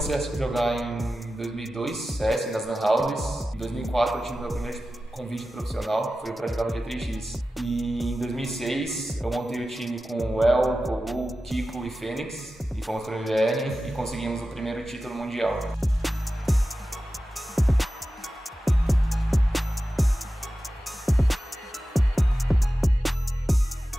comecei a jogar em 2002, CS, nas Lan Houses. Em 2004 eu tive meu primeiro convite profissional, foi para jogar no G3X. E em 2006 eu montei o time com o El, Kogu, Kiko e Fênix e fomos para o MBR e conseguimos o primeiro título mundial.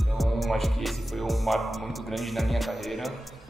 Então acho que esse foi um marco muito grande na minha carreira.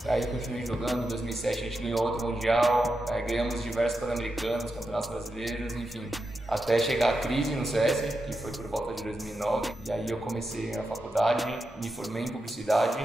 Aí continuei jogando, em 2007 a gente ganhou outro Mundial, ganhamos diversos Pan-Americanos, Campeonatos Brasileiros, enfim. Até chegar a crise no CS, que foi por volta de 2009, e aí eu comecei a faculdade, me formei em publicidade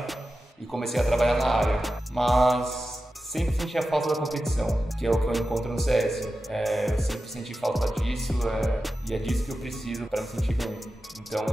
e comecei a trabalhar na área. Mas sempre senti a falta da competição, que é o que eu encontro no CS. É, eu sempre senti falta disso é, e é disso que eu preciso para me sentir bem. Então,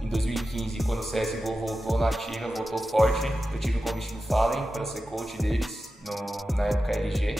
em 2015, quando o CSGO voltou na ativa, voltou forte, eu tive um convite do Fallen para ser coach deles, no, na época LG.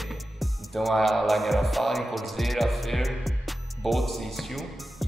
Então a line era Fallen, Coldzera, Fer, Boltz e Steel.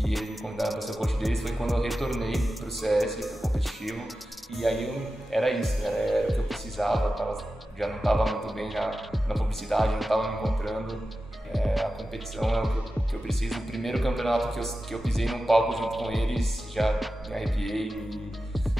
E eles me convidaram para ser coach deles. Foi quando eu retornei para o CS, para competitivo. E aí eu, era isso, era, era o que eu precisava. Tava, já não estava muito bem já na publicidade, não estava me encontrando. É, a competição é o que eu, que eu, preciso. O primeiro campeonato que eu, que eu pisei num palco junto com eles, já me arrepiei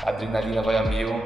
a adrenalina vai a mil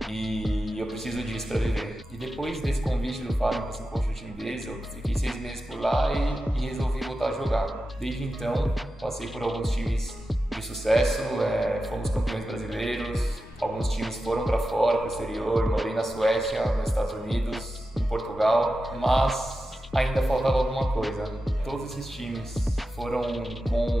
e eu preciso disso para viver. E depois desse convite do Fábio para ser coach do time deles, eu fiquei seis meses por lá e, e, resolvi voltar a jogar. Desde então, passei por alguns times de sucesso, é, fomos campeões brasileiros, alguns times foram para fora, para o exterior, morei na Suécia, nos Estados Unidos, em Portugal, mas ainda faltava alguma coisa. Todos esses times foram com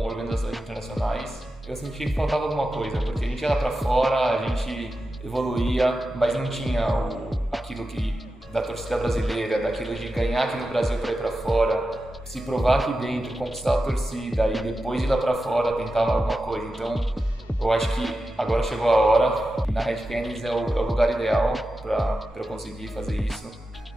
organizações internacionais. Eu senti que faltava alguma coisa, porque a gente ia lá para fora, a gente evoluía, mas não tinha o, aquilo que da torcida brasileira, daquilo de ganhar aqui no Brasil para ir para fora, se provar aqui dentro, conquistar a torcida e depois ir lá para fora tentar alguma coisa. Então, eu acho que agora chegou a hora. Na Red Canids é, é o, lugar ideal para eu conseguir fazer isso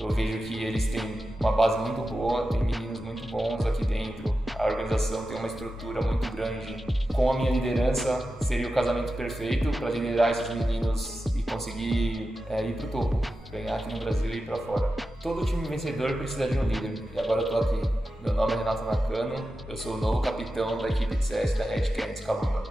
eu vejo que eles têm uma base muito boa, tem meninos muito bons aqui dentro, a organização tem uma estrutura muito grande. Com a minha liderança, seria o casamento perfeito para liderar esses meninos e conseguir é, ir para o topo, ganhar aqui no Brasil e ir para fora. Todo time vencedor precisa de um líder, e agora eu estou aqui. Meu nome é Renato Nakano, eu sou o novo capitão da equipe de CS da Red Canids Calunga.